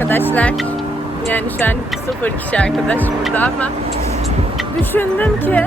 arkadaşlar. Yani şu an sıfır kişi arkadaş burada ama düşündüm ki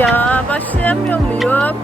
ya başlayamıyor muyum?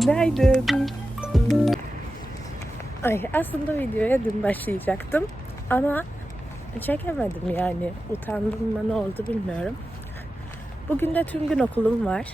Günaydın. Ay aslında videoya dün başlayacaktım ama çekemedim yani. Utandım mı ne oldu bilmiyorum. Bugün de tüm gün okulum var.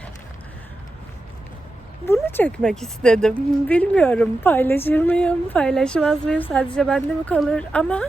Bunu çekmek istedim. Bilmiyorum paylaşır mıyım, paylaşmaz mıyım, sadece bende mi kalır ama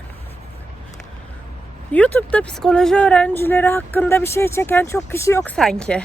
YouTube'da psikoloji öğrencileri hakkında bir şey çeken çok kişi yok sanki.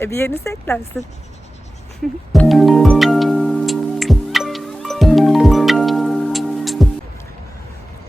E bir yenisi eklensin.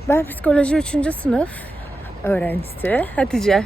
Ben psikoloji 3. sınıf öğrencisi Hatice.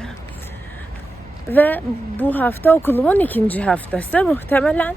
Ve bu hafta okulumun ikinci haftası. Muhtemelen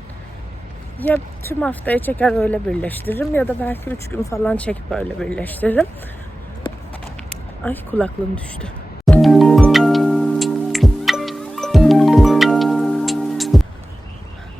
ya tüm haftayı çeker öyle birleştiririm ya da belki 3 gün falan çekip öyle birleştiririm. Ay kulaklığım düştü.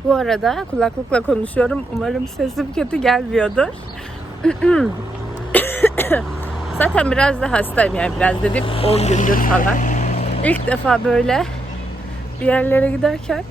Bu arada kulaklıkla konuşuyorum. Umarım sesim kötü gelmiyordur. Zaten biraz da hastayım yani biraz dedim 10 gündür falan. İlk defa böyle bir yerlere giderken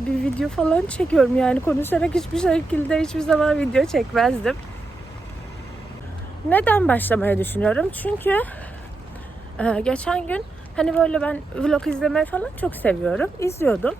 bir video falan çekiyorum yani konuşarak hiçbir şekilde hiçbir zaman video çekmezdim. Neden başlamaya düşünüyorum? Çünkü e, geçen gün hani böyle ben vlog izlemeyi falan çok seviyorum. İzliyordum.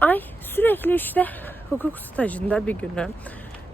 Ay sürekli işte hukuk stajında bir günüm.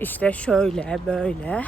İşte şöyle böyle.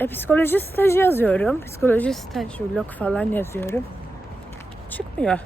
E, psikoloji stajı yazıyorum. Psikoloji staj vlog falan yazıyorum. Çıkmıyor.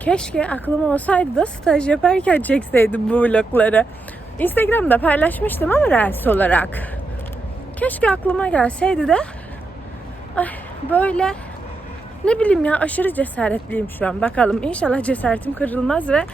Keşke aklım olsaydı da staj yaparken çekseydim bu vlogları. Instagram'da paylaşmıştım ama reels olarak. Keşke aklıma gelseydi de ay böyle ne bileyim ya aşırı cesaretliyim şu an. Bakalım inşallah cesaretim kırılmaz ve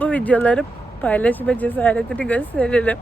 bu videoları paylaşma cesaretini gösteririm.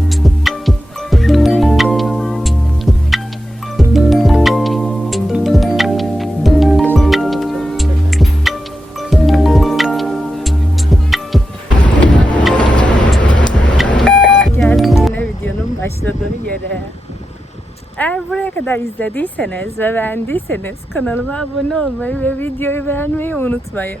Eğer buraya kadar izlediyseniz ve beğendiyseniz kanalıma abone olmayı ve videoyu beğenmeyi unutmayın.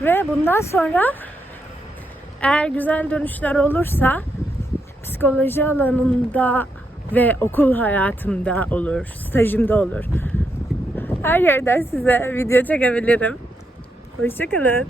Ve bundan sonra eğer güzel dönüşler olursa psikoloji alanında ve okul hayatımda olur, stajımda olur. Her yerden size video çekebilirim. Hoşçakalın.